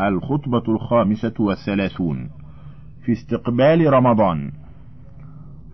الخطبة الخامسة والثلاثون في استقبال رمضان.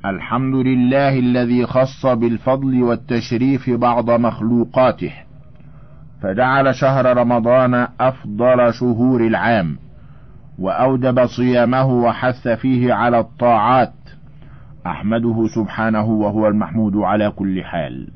الحمد لله الذي خص بالفضل والتشريف بعض مخلوقاته فجعل شهر رمضان أفضل شهور العام وأودب صيامه وحث فيه على الطاعات أحمده سبحانه وهو المحمود على كل حال.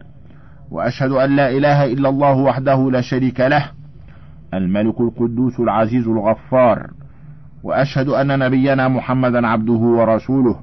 وأشهد أن لا إله إلا الله وحده لا شريك له الملك القدوس العزيز الغفار وأشهد أن نبينا محمدا عبده ورسوله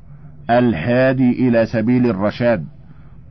الهادي إلى سبيل الرشاد.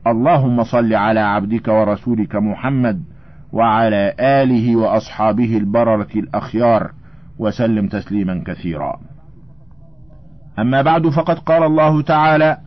اللهم صل على عبدك ورسولك محمد وعلى آله وأصحابه البررة الأخيار وسلم تسليما كثيرا. أما بعد فقد قال الله تعالى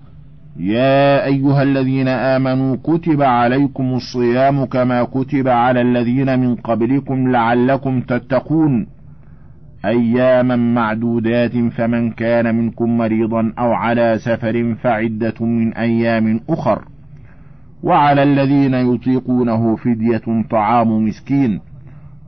يا أيها الذين آمنوا كتب عليكم الصيام كما كتب على الذين من قبلكم لعلكم تتقون. أياما معدودات فمن كان منكم مريضا أو على سفر فعدة من أيام أخر. وعلى الذين يطيقونه فدية طعام مسكين.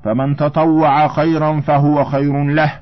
فمن تطوع خيرا فهو خير له.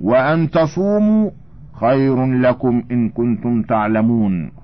وأن تصوموا خير لكم إن كنتم تعلمون.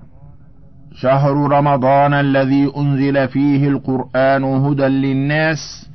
شهر رمضان الذي أنزل فيه القرآن هدى للناس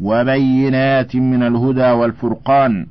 وبينات من الهدى والفرقان.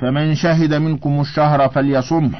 فمن شهد منكم الشهر فليصمه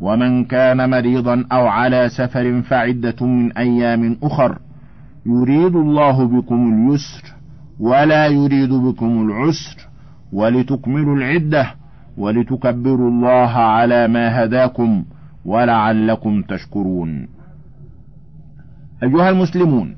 ومن كان مريضا أو على سفر فعدة من أيام أخر يريد الله بكم اليسر ولا يريد بكم العسر ولتكملوا العدة ولتكبروا الله على ما هداكم ولعلكم تشكرون. أيها المسلمون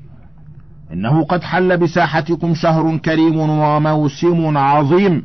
إنه قد حل بساحتكم شهر كريم وموسم عظيم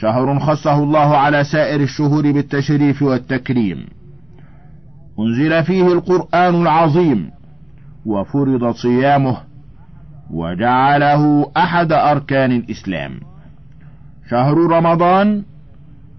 شهر خصه الله على سائر الشهور بالتشريف والتكريم. أنزل فيه القرآن العظيم وفرض صيامه وجعله أحد أركان الإسلام. شهر رمضان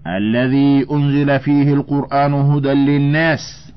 الذي أنزل فيه القرآن هدى للناس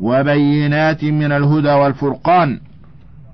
وبينات من الهدى والفرقان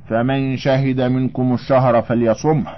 فمن شهد منكم الشهر فليصمه.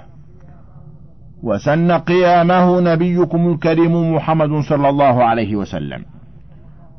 وسن قيامه نبيكم الكريم محمد صلى الله عليه وسلم.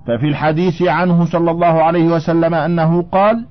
ففي الحديث عنه صلى الله عليه وسلم أنه قال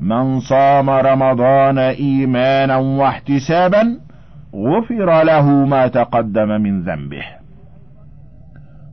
من صام رمضان إيمانا واحتسابا غفر له ما تقدم من ذنبه.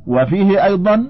وفيه أيضا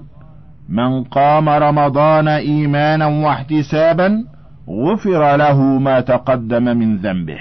من قام رمضان إيمانا واحتسابا غفر له ما تقدم من ذنبه.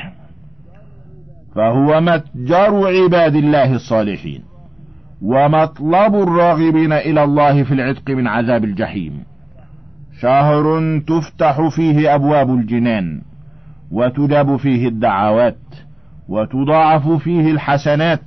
فهو متجر عباد الله الصالحين ومطلب الراغبين إلى الله في العتق من عذاب الجحيم. شهر تفتح فيه أبواب الجنان وتجاب فيه الدعوات وتضاعف فيه الحسنات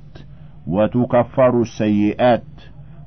وتكفر السيئات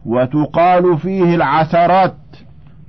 وتقال فيه العثرات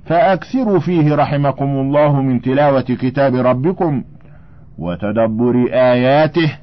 فأكثروا فيه رحمكم الله من تلاوة كتاب ربكم وتدبر آياته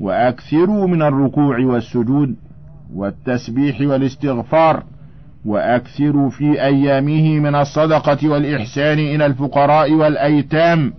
وأكثروا من الركوع والسجود والتسبيح والاستغفار وأكثروا في أيامه من الصدقة والإحسان إلى الفقراء والأيتام.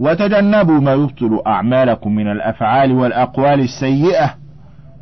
وتجنبوا ما يبطل أعمالكم من الأفعال والأقوال السيئة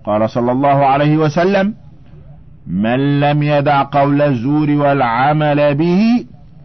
قال صلى الله عليه وسلم من لم يدع قول الزور والعمل به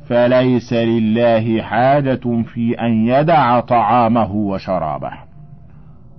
فليس لله حاجة في أن يدع طعامه وشرابه.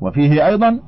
وفيه أيضا: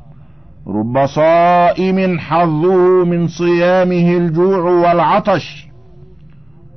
رب صائم حظه من صيامه الجوع والعطش،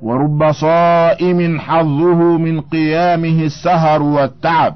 ورب صائم حظه من قيامه السهر والتعب.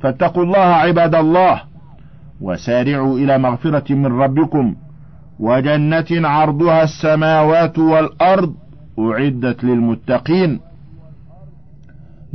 فاتقوا الله عباد الله، وسارعوا إلى مغفرة من ربكم وجنة عرضها السماوات والأرض أعدت للمتقين.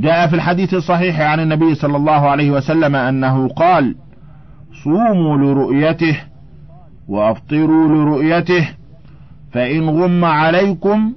جاء في الحديث الصحيح عن النبي صلى الله عليه وسلم أنه قال صوموا لرؤيته وأفطروا لرؤيته فإن غم عليكم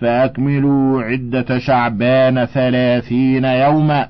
فأكملوا عدة شعبان ثلاثين يوما.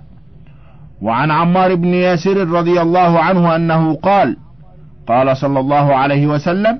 وعن عمار بن ياسر رضي الله عنه أنه قال قال صلى الله عليه وسلم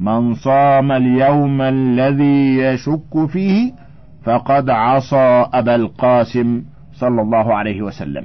من صام اليوم الذي يشك فيه فقد عصى أبا القاسم صلى الله عليه وسلم.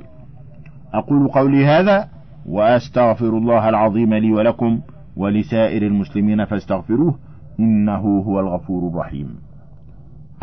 أقول قولي هذا وأستغفر الله العظيم لي ولكم ولسائر المسلمين فاستغفروه إنه هو الغفور الرحيم.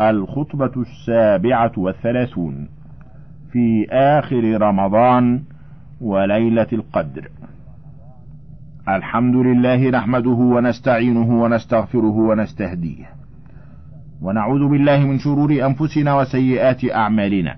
الخطبة السابعة والثلاثون في آخر رمضان وليلة القدر. الحمد لله نحمده ونستعينه ونستغفره ونستهديه. ونعوذ بالله من شرور أنفسنا وسيئات أعمالنا.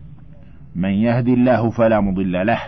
من يهد الله فلا مضل له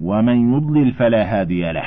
ومن يضلل فلا هادي له.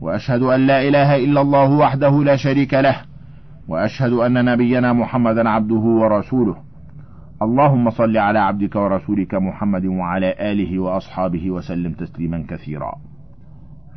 وأشهد أن لا إله إلا الله وحده لا شريك له وأشهد أن نبينا محمدا عبده ورسوله. اللهم صل على عبدك ورسولك محمد وعلى آله وأصحابه وسلم تسليما كثيرا.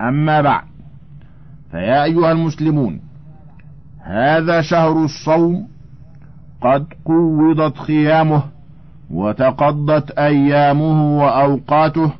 أما بعد فيا أيها المسلمون هذا شهر الصوم قد قوضت خيامه وتقضت أيامه وأوقاته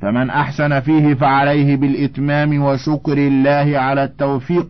فمن أحسن فيه فعليه بالإتمام وشكر الله على التوفيق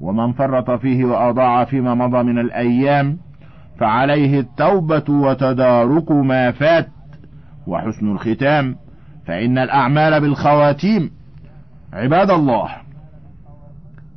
ومن فرط فيه وأضاع فيما مضى من الأيام فعليه التوبة وتدارك ما فات وحسن الختام فإن الأعمال بالخواتيم عباد الله.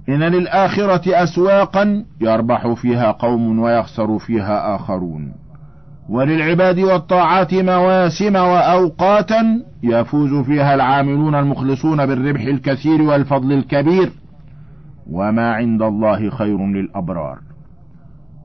إن للآخرة أسواقا يربح فيها قوم ويخسر فيها آخرون. وللعباد والطاعات مواسم وأوقاتا يفوز فيها العاملون المخلصون بالربح الكثير والفضل الكبير. وما عند الله خير للأبرار.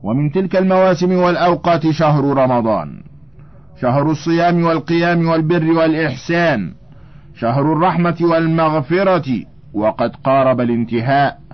ومن تلك المواسم والأوقات شهر رمضان. شهر الصيام والقيام والبر والإحسان. شهر الرحمة والمغفرة. وقد قارب الانتهاء.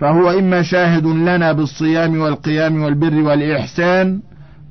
فهو إما شاهد لنا بالصيام والقيام والبر والإحسان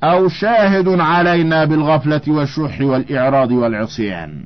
أو شاهد علينا بالغفلة والشح والإعراض والعصيان.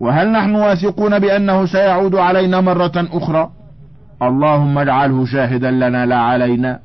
وهل نحن واثقون بأنه سيعود علينا مرة أخرى؟ اللهم اجعله شاهدا لنا لا علينا.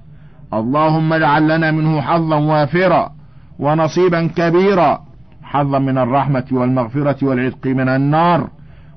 اللهم اجعل لنا منه حظا وافرا ونصيبا كبيرا. حظا من الرحمة والمغفرة والعتق من النار.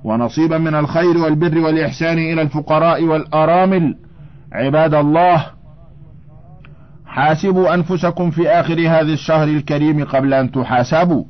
ونصيبا من الخير والبر والإحسان إلى الفقراء والأرامل. عباد الله حاسبوا أنفسكم في آخر هذا الشهر الكريم قبل أن تحاسبوا.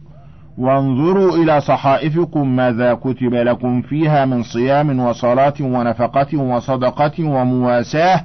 وانظروا إلى صحائفكم ماذا كتب لكم فيها من صيام وصلاة ونفقة وصدقة ومواساة.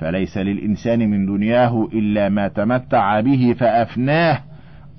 فليس للإنسان من دنياه إلا ما تمتع به فأفناه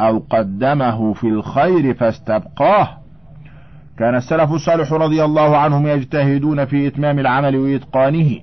أو قدمه في الخير فاستبقاه. كان السلف الصالح رضي الله عنهم يجتهدون في إتمام العمل وإتقانه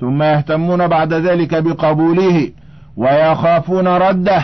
ثم يهتمون بعد ذلك بقبوله ويخافون رده.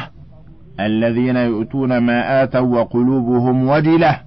الذين يؤتون ما آتوا وقلوبهم وجلة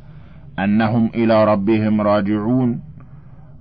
أنهم إلى ربهم راجعون.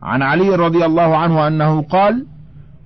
عن علي رضي الله عنه أنه قال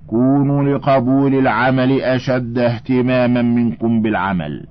كونوا لقبول العمل أشد اهتماما منكم بالعمل.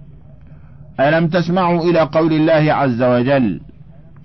ألم تسمعوا إلى قول الله عز وجل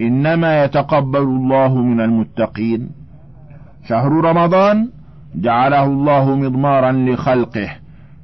إنما يتقبل الله من المتقين. شهر رمضان جعله الله مضمارا لخلقه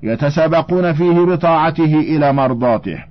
يتسابقون فيه بطاعته إلى مرضاته.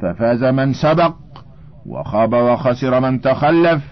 ففاز من سبق وخاب وخسر من تخلف.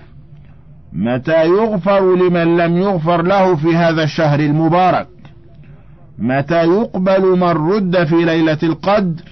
متى يغفر لمن لم يغفر له في هذا الشهر المبارك؟ متى يقبل من رد في ليلة القدر؟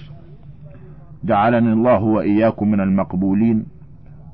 جعلني الله وإياكم من المقبولين.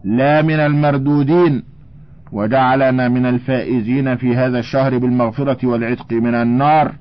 لا من المردودين وجعلنا من الفائزين في هذا الشهر بالمغفرة والعتق من النار.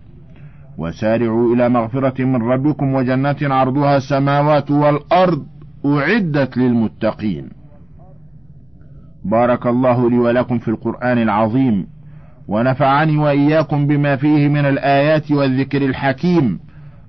وسارعوا إلى مغفرة من ربكم وجنات عرضها السماوات والأرض أعدت للمتقين. بارك الله لي ولكم في القرآن العظيم ونفعني وإياكم بما فيه من الآيات والذكر الحكيم.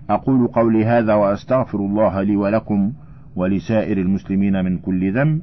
أقول قولي هذا وأستغفر الله لي ولكم ولسائر المسلمين من كل ذنب.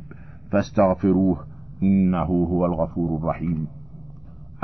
فاستغفروه إنه هو الغفور الرحيم.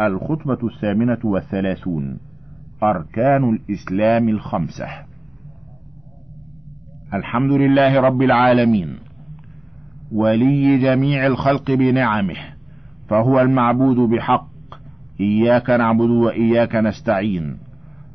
الخطبة الثامنة والثلاثون أركان الإسلام الخمسة. الحمد لله رب العالمين ولي جميع الخلق بنعمه فهو المعبود بحق إياك نعبد وإياك نستعين.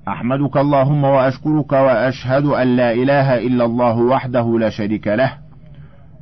أحمدك اللهم وأشكرك وأشهد أن لا إله إلا الله وحده لا شريك له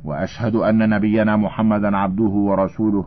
وأشهد أن نبينا محمدا عبده ورسوله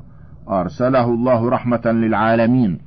أرسله الله رحمة للعالمين.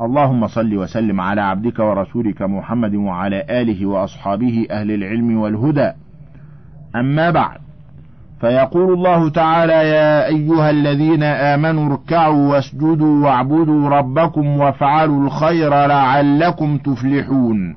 اللهم صل وسلم على عبدك ورسولك محمد وعلى آله وأصحابه أهل العلم والهدى. أما بعد فيقول الله تعالى يا أيها الذين آمنوا اركعوا واسجدوا واعبدوا ربكم وافعلوا الخير لعلكم تفلحون.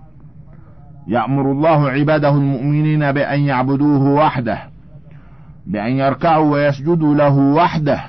يأمر الله عباده المؤمنين بأن يعبدوه وحده. بأن يركعوا ويسجدوا له وحده.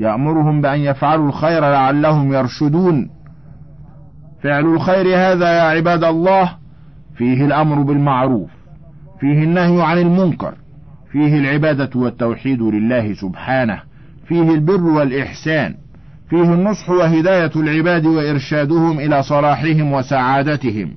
يأمرهم بأن يفعلوا الخير لعلهم يرشدون. فعل الخير هذا يا عباد الله فيه الأمر بالمعروف فيه النهي عن المنكر فيه العبادة والتوحيد لله سبحانه فيه البر والإحسان فيه النصح وهداية العباد وإرشادهم إلى صلاحهم وسعادتهم.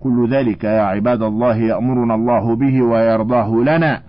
كل ذلك يا عباد الله يأمرنا الله به ويرضاه لنا.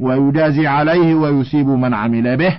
ويجازي عليه ويثيب من عمل به.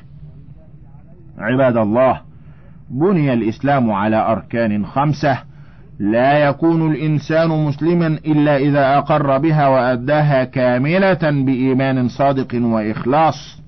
عباد الله بني الإسلام على أركان خمسة. لا يكون الإنسان مسلما إلا إذا أقر بها وأداها كاملة بإيمان صادق وإخلاص.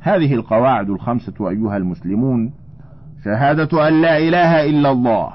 هذه القواعد الخمسة أيها المسلمون. شهادة أن لا إله إلا الله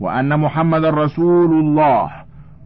وأن محمد رسول الله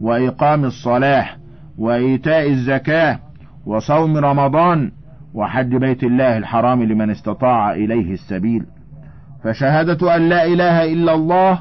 وإقام الصلاة وإيتاء الزكاة وصوم رمضان وحج بيت الله الحرام لمن استطاع إليه السبيل. فشهادة أن لا إله إلا الله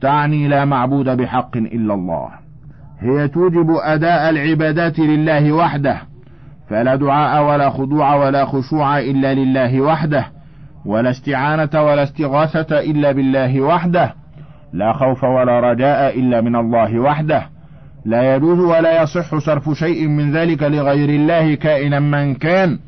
تعني لا معبود بحق إلا الله. هي توجب أداء العبادات لله وحده فلا دعاء ولا خضوع ولا خشوع إلا لله وحده ولا استعانة ولا استغاثة إلا بالله وحده لا خوف ولا رجاء إلا من الله وحده. لا يجوز ولا يصح صرف شيء من ذلك لغير الله كائنا من كان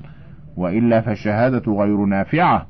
وإلا فالشهادة غير نافعة.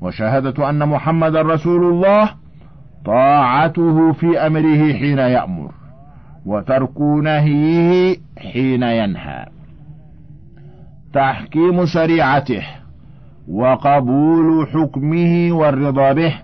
وشهادة أن محمد رسول الله طاعته في أمره حين يأمر وترك نهيه حين ينهى. تحكيم شريعته وقبول حكمه والرضا به.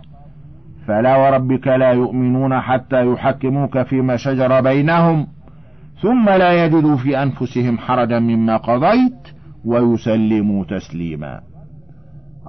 فلا وربك لا يؤمنون حتى يحكموك فيما شجر بينهم. ثم لا يجدوا في أنفسهم حرجا مما قضيت ويسلموا تسليما.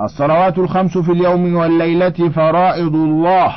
الصلوات الخمس في اليوم والليلة فرائض الله.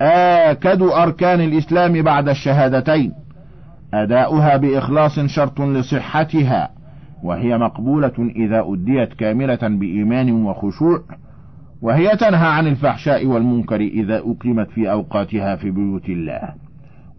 آكد أركان الإسلام بعد الشهادتين. أداؤها بإخلاص شرط لصحتها وهي مقبولة إذا أديت كاملة بإيمان وخشوع وهي تنهى عن الفحشاء والمنكر إذا أقيمت في أوقاتها في بيوت الله.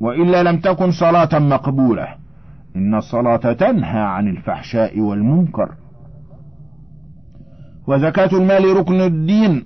وإلا لم تكن صلاة مقبولة. إن الصلاة تنهى عن الفحشاء والمنكر. وزكاة المال ركن الدين.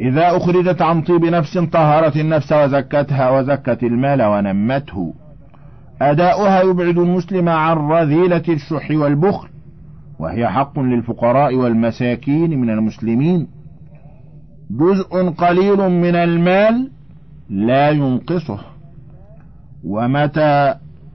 إذا أخرجت عن طيب نفس طهرت النفس وزكتها وزكت المال ونمته. أداؤها يبعد المسلم عن رذيلة الشح والبخل. وهي حق للفقراء والمساكين من المسلمين. جزء قليل من المال لا ينقصه. ومتى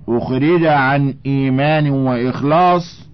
أخرج عن إيمان وإخلاص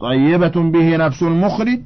طيبة به نفس المخرج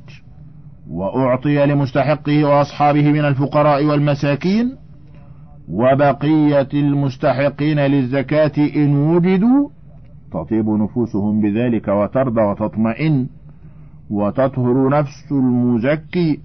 وأعطي لمستحقه وأصحابه من الفقراء والمساكين وبقية المستحقين للزكاة إن وجدوا تطيب نفوسهم بذلك وترضى وتطمئن وتطهر نفس المزكي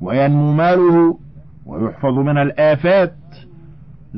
وينمو ماله ويحفظ من الآفات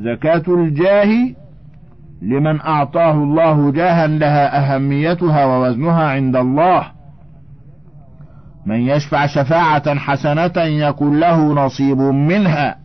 زكاة الجاه لمن أعطاه الله جاها لها أهميتها ووزنها عند الله. من يشفع شفاعة حسنة يكن له نصيب منها.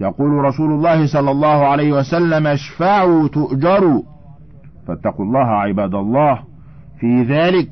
يقول رسول الله صلى الله عليه وسلم اشفعوا تؤجروا. فاتقوا الله عباد الله في ذلك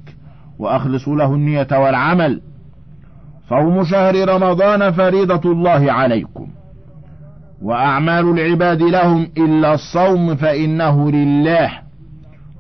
وأخلصوا له النية والعمل. صوم شهر رمضان فريضة الله عليكم. وأعمال العباد لهم إلا الصوم فإنه لله.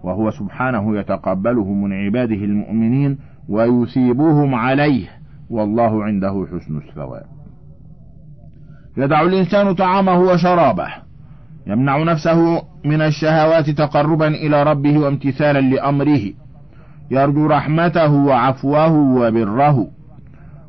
وهو سبحانه يتقبله من عباده المؤمنين ويثيبهم عليه. والله عنده حسن الثواب. يدع الإنسان طعامه وشرابه. يمنع نفسه من الشهوات تقربا إلى ربه وامتثالا لأمره. يرجو رحمته وعفوه وبره.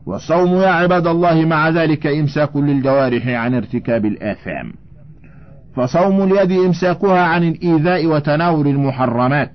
والصوم يا عباد الله مع ذلك إمساك للجوارح عن ارتكاب الآثام. فصوم اليد إمساكها عن الإيذاء وتناول المحرمات.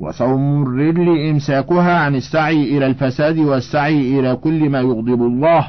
وصوم الرجل إمساكها عن السعي إلى الفساد والسعي إلى كل ما يغضب الله.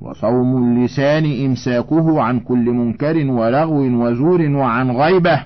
وصوم اللسان إمساكه عن كل منكر ولغو وزور وعن غيبة.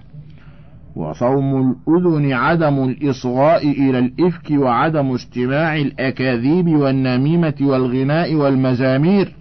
وصوم الأذن عدم الإصغاء إلى الإفك وعدم استماع الأكاذيب والنميمة والغناء والمزامير.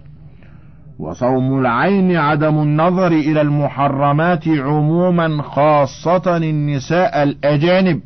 وصوم العين عدم النظر إلى المحرمات عموما خاصة النساء الأجانب.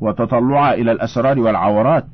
وتطلع إلى الأسرار والعورات.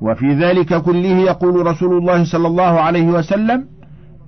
وفي ذلك كله يقول رسول الله صلى الله عليه وسلم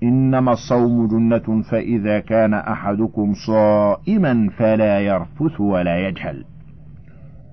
إنما الصوم جنة فإذا كان أحدكم صائما فلا يرفث ولا يجهل.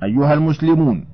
أيها المسلمون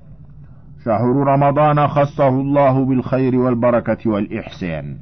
شهر رمضان خصه الله بالخير والبركة والإحسان.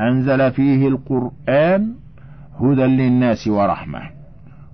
أنزل فيه القرآن هدى للناس ورحمة.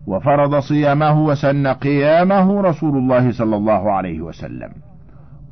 وفرض صيامه وسن قيامه رسول الله صلى الله عليه وسلم.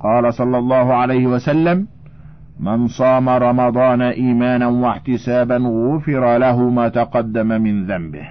قال صلى الله عليه وسلم من صام رمضان إيمانا واحتسابا غفر له ما تقدم من ذنبه.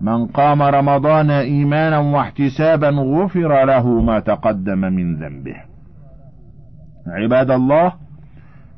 من قام رمضان إيمانا واحتسابا غفر له ما تقدم من ذنبه. عباد الله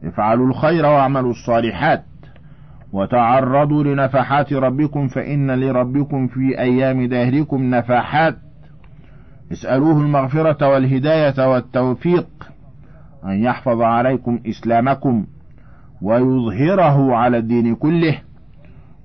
افعلوا الخير واعملوا الصالحات. وتعرضوا لنفحات ربكم فإن لربكم في أيام دهركم نفحات. اسألوه المغفرة والهداية والتوفيق. أن يحفظ عليكم إسلامكم ويظهره على الدين كله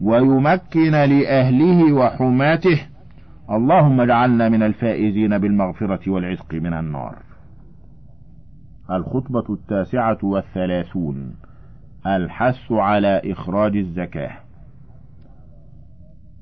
ويمكن لأهله وحماته. اللهم اجعلنا من الفائزين بالمغفرة والعتق من النار. الخطبة التاسعة والثلاثون. الحث على إخراج الزكاة.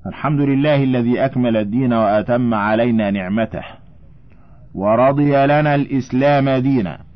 الحمد لله الذي أكمل الدين وأتم علينا نعمته ورضي لنا الإسلام دينا.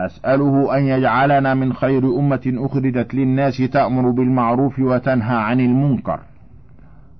أسأله أن يجعلنا من خير أمة أخرجت للناس تأمر بالمعروف وتنهى عن المنكر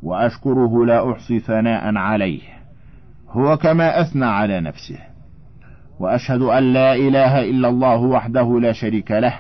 وأشكره لا أحصي ثناء عليه هو كما أثنى على نفسه وأشهد أن لا إله إلا الله وحده لا شريك له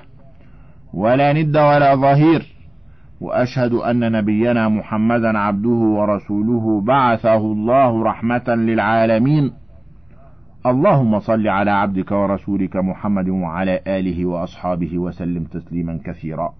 ولا ند ولا ظهير وأشهد أن نبينا محمدا عبده ورسوله بعثه الله رحمة للعالمين. اللهم صل على عبدك ورسولك محمد وعلى آله وأصحابه وسلم تسليما كثيرا.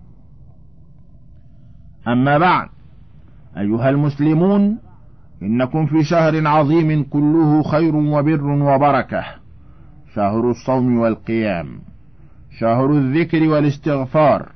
أما بعد أيها المسلمون إنكم في شهر عظيم كله خير وبر وبركة. شهر الصوم والقيام شهر الذكر والاستغفار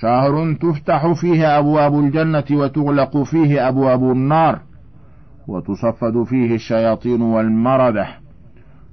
شهر تفتح فيه أبواب الجنة وتغلق فيه أبواب النار وتصفد فيه الشياطين والمردة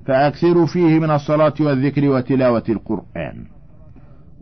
فأكثروا فيه من الصلاة والذكر وتلاوة القرآن.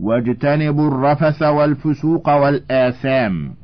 واجتنبوا الرفث والفسوق والآثام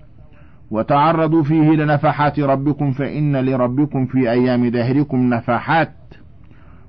وتعرضوا فيه لنفحات ربكم فإن لربكم في أيام دهركم نفحات.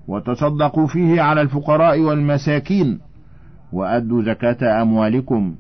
وتصدقوا فيه على الفقراء والمساكين وأدوا زكاة أموالكم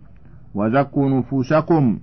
وزكوا نفوسكم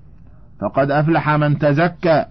فقد أفلح من تزكى.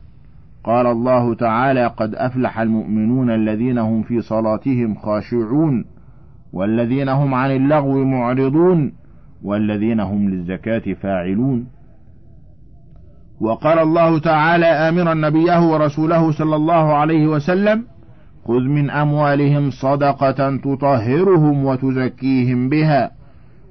قال الله تعالى قد أفلح المؤمنون الذين هم في صلاتهم خاشعون والذين هم عن اللغو معرضون والذين هم للزكاة فاعلون. وقال الله تعالى آمرا نبيه ورسوله صلى الله عليه وسلم خذ من أموالهم صدقة تطهرهم وتزكيهم بها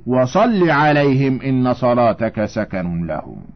وصل عليهم إن صلاتك سكن لهم.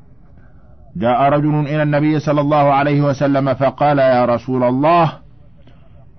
جاء رجل إلى النبي صلى الله عليه وسلم فقال يا رسول الله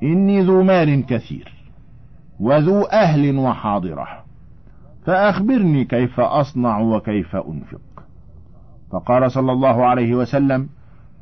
إني ذو مال كثير وذو أهل وحاضرة فأخبرني كيف أصنع وكيف أنفق. فقال صلى الله عليه وسلم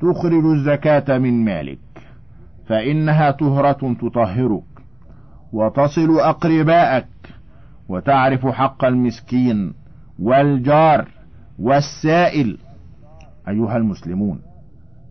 تخرج الزكاة من مالك فإنها طهرة تطهرك وتصل أقرباءك وتعرف حق المسكين والجار والسائل. أيها المسلمون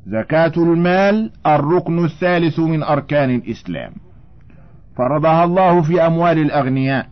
زكاة المال الركن الثالث من أركان الإسلام. فرضها الله في أموال الأغنياء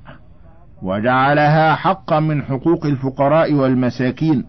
وجعلها حقا من حقوق الفقراء والمساكين.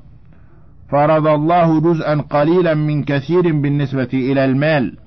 فرض الله جزءا قليلا من كثير بالنسبة إلى المال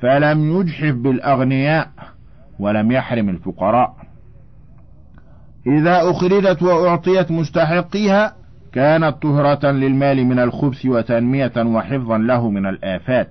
فلم يجحف بالأغنياء ولم يحرم الفقراء. إذا أخرجت وأعطيت مستحقيها كانت طهرة للمال من الخبث وتنمية وحفظا له من الآفات.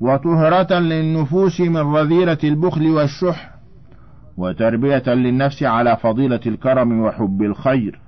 وطهرة للنفوس من رذيلة البخل والشح وتربية للنفس على فضيلة الكرم وحب الخير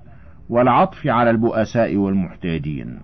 والعطف على البؤساء والمحتاجين.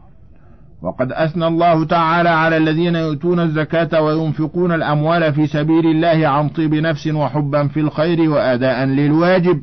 وقد أثنى الله تعالى على الذين يؤتون الزكاة وينفقون الأموال في سبيل الله عن طيب نفس وحبا في الخير وأداء للواجب.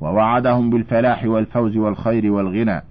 ووعدهم بالفلاح والفوز والخير والغنى.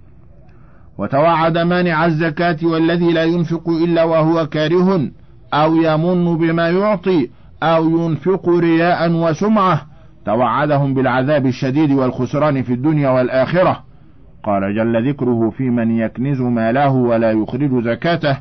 وتوعد مانع الزكاة والذي لا ينفق إلا وهو كاره أو يمن بما يعطي أو ينفق رياء وسمعة. توعدهم بالعذاب الشديد والخسران في الدنيا والآخرة. قال جل ذكره في من يكنز ماله ولا يخرج زكاته.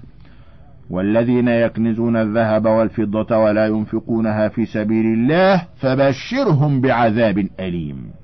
والذين يكنزون الذهب والفضة ولا ينفقونها في سبيل الله فبشرهم بعذاب أليم.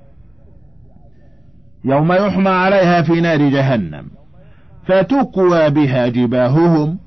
يوم يحمى عليها في نار جهنم فتكوى بها جباههم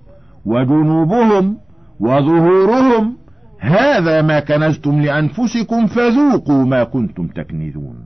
وجنوبهم وظهورهم. هذا ما كنزتم لأنفسكم فذوقوا ما كنتم تكنزون.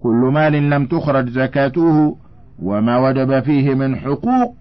كل مال لم تخرج زكاته وما وجب فيه من حقوق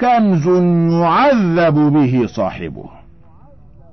كنز يعذب به صاحبه.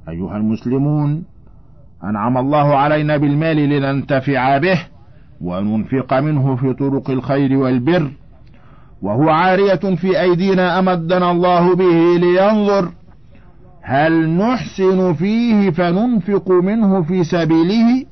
أيها المسلمون أنعم الله علينا بالمال لننتفع به وننفق منه في طرق الخير والبر وهو عارية في أيدينا أمدنا الله به لينظر هل نحسن فيه فننفق منه في سبيله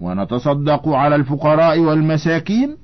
ونتصدق على الفقراء والمساكين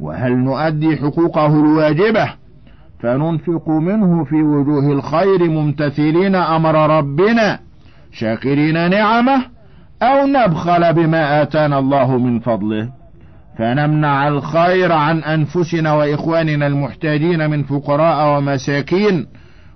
وهل نؤدي حقوقه الواجبة فننفق منه في وجوه الخير ممتثلين أمر ربنا شاكرين نعمه أو نبخل بما آتانا الله من فضله. فنمنع الخير عن أنفسنا وإخواننا المحتاجين من فقراء ومساكين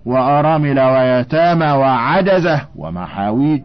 وأرامل ويتامى وعجزة ومحاويج.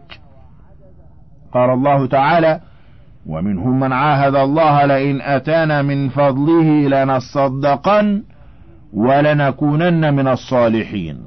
قال الله تعالى ومنهم من عاهد الله لئن أتانا من فضله لنصدقن ولنكونن من الصالحين.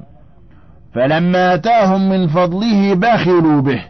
فلما أتاهم من فضله بخلوا به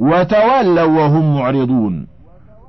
وتولوا وهم معرضون.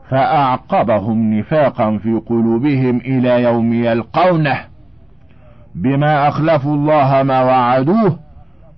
فأعقبهم نفاقا في قلوبهم إلى يوم يلقونه بما أخلفوا الله ما وعدوه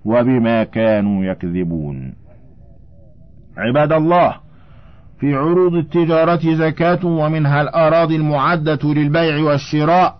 وبما كانوا يكذبون. عباد الله في عروض التجارة زكاة ومنها الأراضي المعدة للبيع والشراء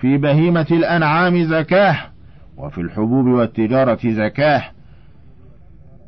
في بهيمة الأنعام زكاة وفي الحبوب والتجارة زكاة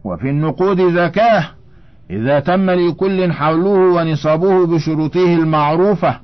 وفي النقود زكاة إذا تم لكل حوله ونصابه بشروطه المعروفة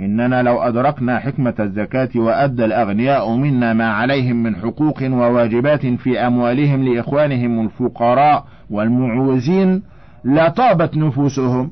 إننا لو أدركنا حكمة الزكاة وأدى الأغنياء منا ما عليهم من حقوق وواجبات في أموالهم لإخوانهم الفقراء والمعوزين لطابت نفوسهم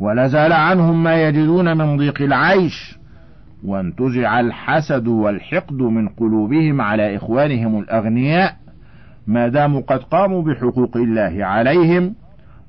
ولزال عنهم ما يجدون من ضيق العيش وانتزع الحسد والحقد من قلوبهم على إخوانهم الأغنياء ما داموا قد قاموا بحقوق الله عليهم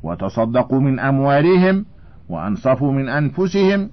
وتصدقوا من أموالهم وأنصفوا من أنفسهم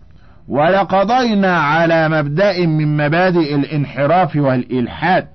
ولقضينا على مبدأ من مبادئ الانحراف والإلحاد.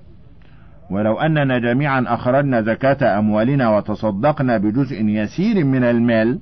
ولو أننا جميعا أخرجنا زكاة أموالنا وتصدقنا بجزء يسير من المال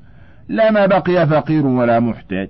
لما بقي فقير ولا محتاج.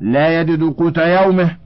لا يجد قوت يومه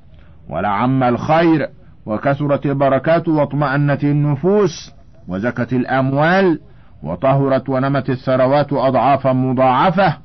ولا عم الخير وكثرت البركات واطمأنت النفوس وزكت الأموال. وطهرت ونمت الثروات أضعافا مضاعفة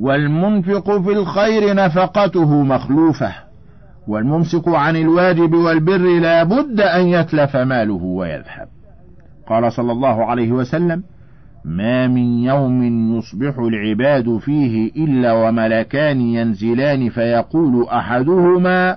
والمنفق في الخير نفقته مخلوفة والممسك عن الواجب والبر لا بد أن يتلف ماله ويذهب. قال صلى الله عليه وسلم ما من يوم يصبح العباد فيه إلا وملكان ينزلان فيقول أحدهما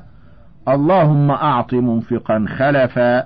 اللهم أعط منفقا خلفا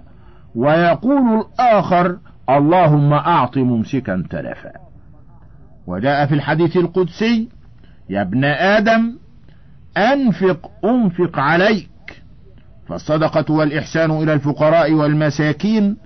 ويقول الآخر اللهم أعط ممسكا تلفا. وجاء في الحديث القدسي يا ابن آدم أنفق أنفق عليك. فالصدقة والإحسان إلى الفقراء والمساكين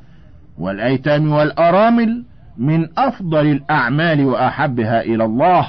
والأيتام والأرامل من أفضل الأعمال وأحبها إلى الله.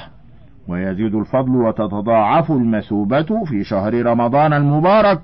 ويزيد الفضل وتتضاعف المثوبة في شهر رمضان المبارك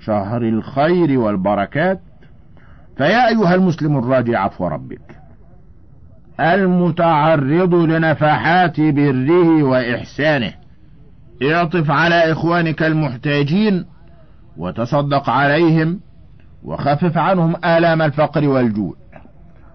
شهر الخير والبركات. فيا أيها المسلم الراجع عفو ربك. المتعرض لنفحات بره وإحسانه. اعطف على إخوانك المحتاجين وتصدق عليهم وخفف عنهم آلام الفقر والجوع.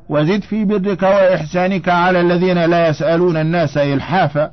وزد في برك وإحسانك على الذين لا يسألون الناس إلحافا.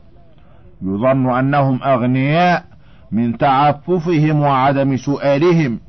يظن أنهم أغنياء من تعففهم وعدم سؤالهم.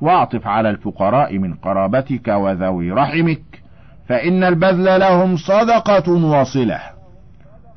واعطف على الفقراء من قرابتك وذوي رحمك فإن البذل لهم صدقة واصلة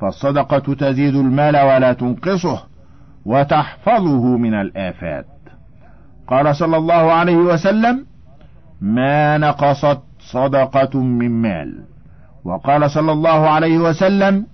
فالصدقة تزيد المال ولا تنقصه وتحفظه من الآفات. قال صلى الله عليه وسلم ما نقصت صدقة من مال. وقال صلى الله عليه وسلم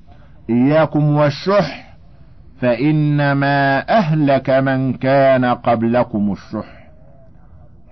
إياكم والشح فإنما أهلك من كان قبلكم الشح.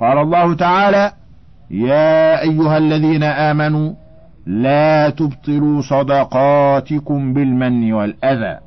قال الله تعالى يا أيها الذين آمنوا لا تبطلوا صدقاتكم بالمن والأذى.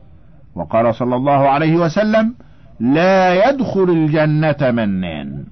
وقال صلى الله عليه وسلم لا يدخل الجنة منان.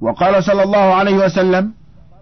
وقال صلى الله عليه وسلم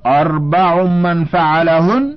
أربع من فعلهن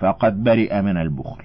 فقد برئ من البخل.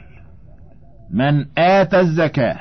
من آتى الزكاة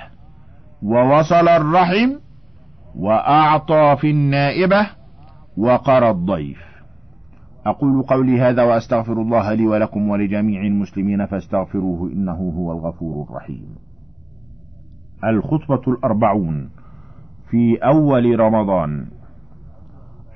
ووصل الرحم وأعطى في النائبة وقرى الضيف. أقول قولي هذا وأستغفر الله لي ولكم ولجميع المسلمين فاستغفروه إنه هو الغفور الرحيم. الخطبة الأربعون في أول رمضان.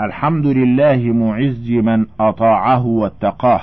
الحمد لله معز من أطاعه واتقاه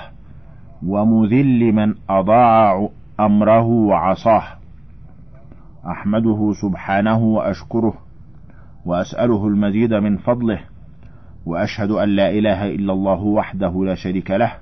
ومذل من أضاع أمره وعصاه. أحمده سبحانه وأشكره وأسأله المزيد من فضله وأشهد أن لا إله إلا الله وحده لا شريك له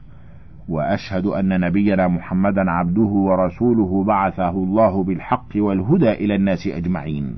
وأشهد أن نبينا محمدا عبده ورسوله بعثه الله بالحق والهدى إلى الناس أجمعين.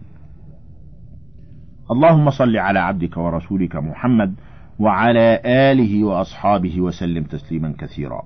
اللهم صل على عبدك ورسولك محمد وعلى آله وأصحابه وسلم تسليما كثيرا.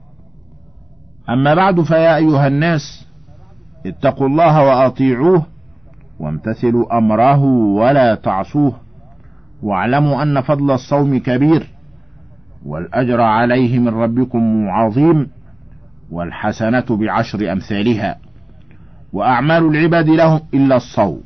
أما بعد فيا أيها الناس اتقوا الله وأطيعوه وامتثلوا أمره ولا تعصوه. واعلموا أن فضل الصوم كبير والأجر عليه من ربكم عظيم والحسنة بعشر أمثالها. وأعمال العباد لهم إلا الصوم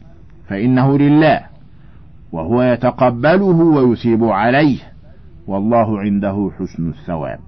فإنه لله وهو يتقبله ويثيب عليه والله عنده حسن الثواب.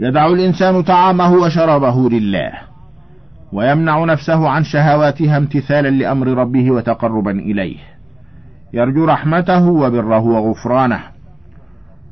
يدع الإنسان طعامه وشرابه لله. ويمنع نفسه عن شهواتها امتثالا لأمر ربه وتقربا إليه. يرجو رحمته وبره وغفرانه.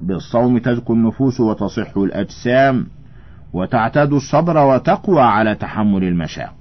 بالصوم تزكو النفوس وتصح الأجسام وتعتاد الصبر وتقوى على تحمل المشاق.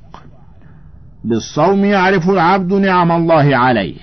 بالصوم يعرف العبد نعم الله عليه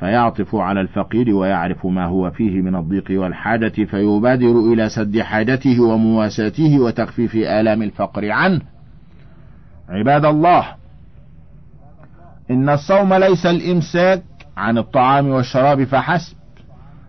فيعطف على الفقير ويعرف ما هو فيه من الضيق والحاجة فيبادر إلى سد حاجته ومواساته وتخفيف آلام الفقر عنه. عباد الله إن الصوم ليس الإمساك عن الطعام والشراب فحسب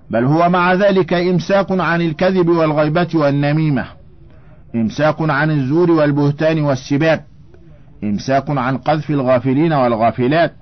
بل هو مع ذلك إمساك عن الكذب والغيبة والنميمة إمساك عن الزور والبهتان والسباب إمساك عن قذف الغافلين والغافلات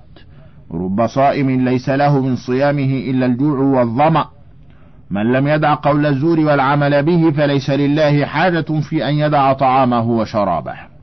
رب صائم ليس له من صيامه إلا الجوع والظمأ من لم يدع قول الزور والعمل به فليس لله حاجة في أن يدع طعامه وشرابه.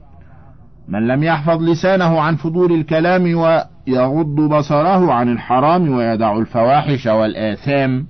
من لم يحفظ لسانه عن فضول الكلام ويغض بصره عن الحرام ويدع الفواحش والآثام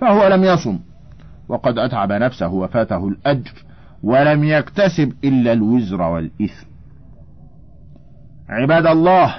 فهو لم يصم وقد أتعب نفسه وفاته الأجر ولم يكتسب إلا الوزر والإثم. عباد الله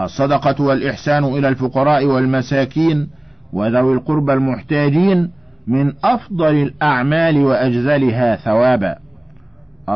الصدقة والإحسان إلى الفقراء والمساكين وذوي القربى المحتاجين من أفضل الأعمال وأجزلها ثوابا.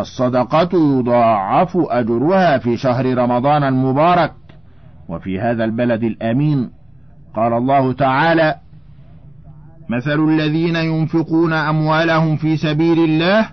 الصدقة يضاعف أجرها في شهر رمضان المبارك وفي هذا البلد الأمين. قال الله تعالى مثل الذين ينفقون أموالهم في سبيل الله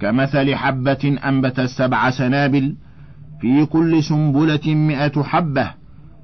كمثل حبة أنبت السبع سنابل في كل سنبلة مئة حبة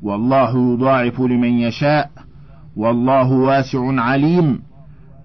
والله يضاعف لمن يشاء والله واسع عليم.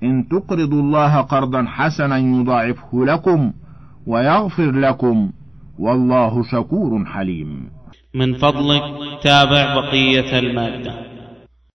إن تقرضوا الله قرضا حسنا يضاعفه لكم ويغفر لكم والله شكور حليم. من فضلك تابع بقية المادة.